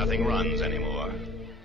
Nothing runs anymore.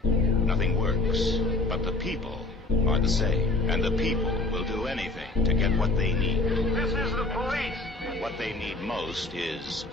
Nothing works. But the people are the same. And the people will do anything to get what they need. This is the police. What they need most is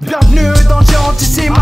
Bienvenue dans géantissime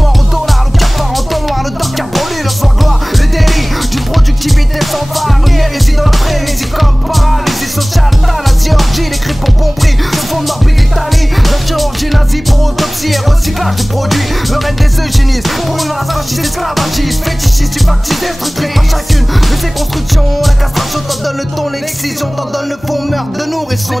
pour Se de l'Italie La chirurgie nazie pour autopsie et recyclage de produits. Le règne des eugénistes Pour une race fasciste esclavagiste. Fétichiste, tu factices destructrice Par chacune de ces constructions. La castration t'en donne le ton L'excision t'en donne le fond Meurtre de nourrisson.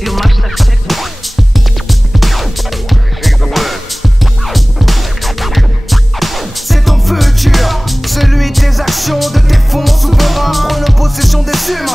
You must accept. C'est ton futur Celui des actions de position de cima